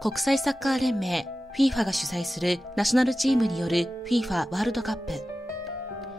国際サッカー連盟 FIFA が主催するナショナルチームによる FIFA ワールドカップ。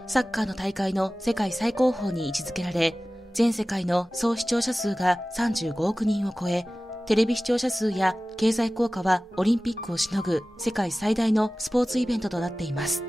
サッカーの大会の世界最高峰に位置づけられ、全世界の総視聴者数が35億人を超え、テレビ視聴者数や経済効果はオリンピックをしのぐ世界最大のスポーツイベントとなっています。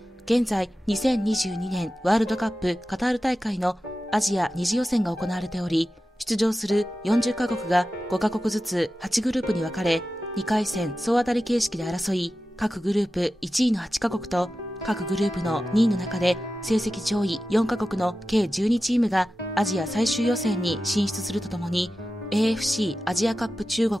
現在、2022年ワールドカップカタール大会のアジア二次予選が行われており、出場する40カ国が5カ国ずつ8グループに分かれ、2回戦総当たり形式で争い、各グループ1位の8カ国と各グループの2位の中で成績上位4カ国の計12チームがアジア最終予選に進出するとともに AFC アジアカップ中国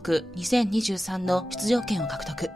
2023の出場権を獲得。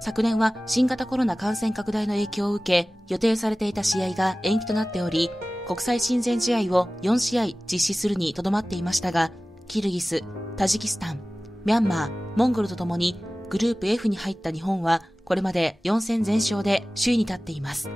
昨年は新型コロナ感染拡大の影響を受け、予定されていた試合が延期となっており、国際親善試合を4試合実施するにとどまっていましたが、キルギス、タジキスタン、ミャンマー、モンゴルとともにグループ F に入った日本は、これまで4戦全勝で首位に立っています。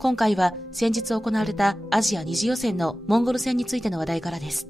今回は先日行われたアジア二次予選のモンゴル戦についての話題からです。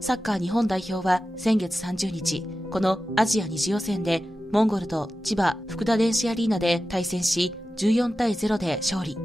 サッカー日本代表は先月30日、このアジア二次予選でモンゴルと千葉福田電子アリーナで対戦し14対0で勝利。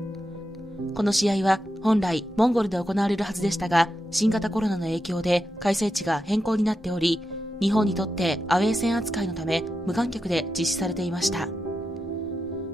この試合は本来モンゴルで行われるはずでしたが新型コロナの影響で開催地が変更になっており日本にとってアウェー戦扱いのため無観客で実施されていました。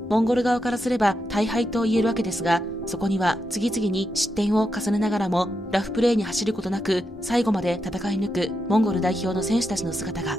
モンゴル側からすれば大敗と言えるわけですが、そこには次々に失点を重ねながらもラフプレーに走ることなく最後まで戦い抜くモンゴル代表の選手たちの姿が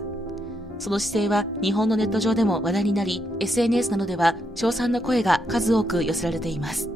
その姿勢は日本のネット上でも話題になり、SNS などでは称賛の声が数多く寄せられています。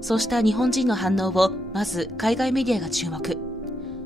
そうした日本人の反応を、まず海外メディアが注目。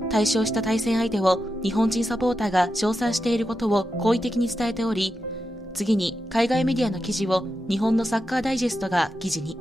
対象した対戦相手を日本人サポーターが称賛していることを好意的に伝えており、次に海外メディアの記事を日本のサッカーダイジェストが記事に。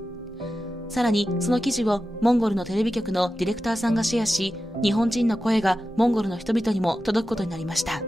さらにその記事をモンゴルのテレビ局のディレクターさんがシェアし、日本人の声がモンゴルの人々にも届くことになりました。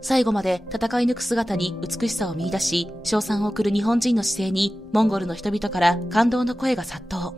最後まで戦い抜く姿に美しさを見出し、賞賛を送る日本人の姿勢に、モンゴルの人々から感動の声が殺到。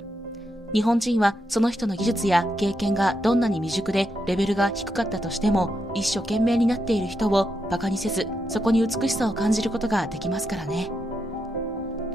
日本人はその人の技術や経験がどんなに未熟でレベルが低かったとしても、一生懸命になっている人を馬鹿にせず、そこに美しさを感じることができますからね。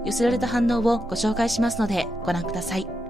寄せられた反応をご紹介しますのでご覧ください。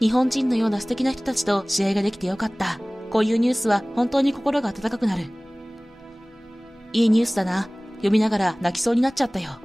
日本人のような素敵な人たちと試合ができてよかった。こういうニュースは本当に心が温かくなる。いいニュースだな。読みながら泣きそうになっちゃったよ。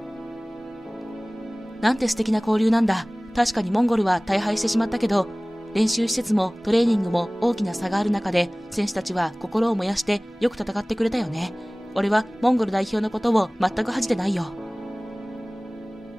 なんて素敵な交流なんだ。確かにモンゴルは大敗してしまったけど、練習施設もトレーニングも大きな差がある中で、選手たちは心を燃やしてよく戦ってくれたよね。俺はモンゴル代表のことを全く恥じてないよ。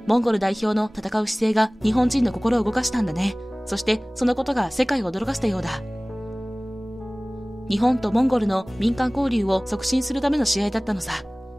モンゴル代表の戦う姿勢が日本人の心を動かしたんだね。そしてそのことが世界を驚かせたようだ。日本とモンゴルの民間交流を促進するための試合だったのさ。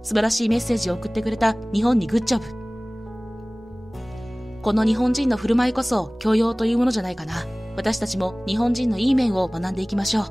素晴らしいメッセージを送ってくれた日本にグッジョブ。この日本人の振る舞いこそ教養というものじゃないかな。私たちも日本人のいい面を学んでいきましょう。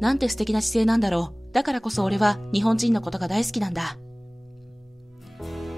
なんて素敵な姿勢なんだろう。だからこそ俺は日本人のことが大好きなんだ。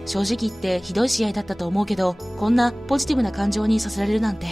正直言ってひどい試合だったと思うけど、こんなポジティブな感情にさせられるなんて。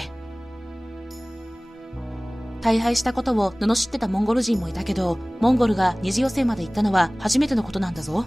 大敗したことを罵ってたモンゴル人もいたけど、モンゴルが二次予選まで行ったのは初めてのことなんだぞ。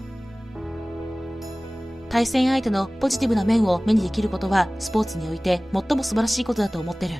対戦相手のポジティブな面を目にできることはスポーツにおいて最も素晴らしいことだと思ってる。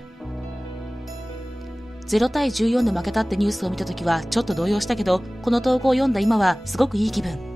0対14で負けたってニュースを見た時はちょっと動揺したけど、この投稿を読んだ今はすごくいい気分。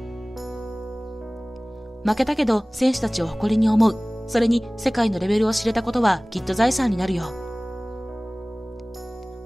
負けたけど選手たちを誇りに思う。それに世界のレベルを知れたことはきっと財産になるよ。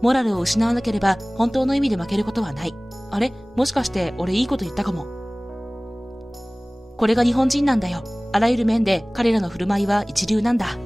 モラルを失わなければ本当の意味で負けることはない。あれ？もしかして俺いいこと言ったかも。これが日本人なんだよ。あらゆる面で彼らの振る舞いは一流なんだ。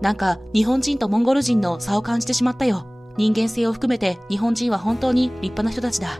なんか日本人とモンゴル人の差を感じてしまったよ。人間性を含めて日本人は本当に立派な人たちだ。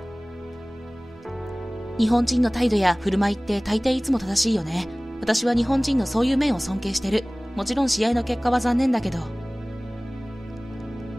日本人の態度や振る舞いって大抵いつも正しいよね。私は日本人のそういう面を尊敬してる。もちろん試合の結果は残念だけど。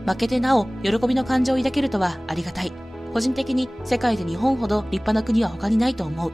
負けてなお、喜びの感情を抱けるとはありがたい。個人的に世界で日本ほど立派な国は他にないと思う。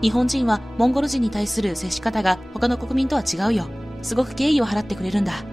日本人はモンゴル人に対する接し方が他の国民とは違うよ。すごく敬意を払ってくれるんだ。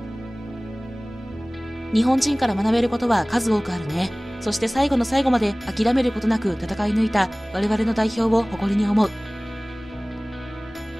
日本人から学べることは数多くあるね。そして最後の最後まで諦めることなく戦い抜いた我々の代表を誇りに思う。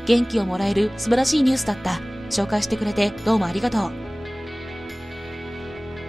元気をもらえる素晴らしいニュースだった。紹介してくれてどうもありがとう。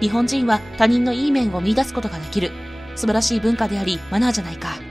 日本人は他人のいい面を見出すことができる。素晴らしい文化であり、マナーじゃないか。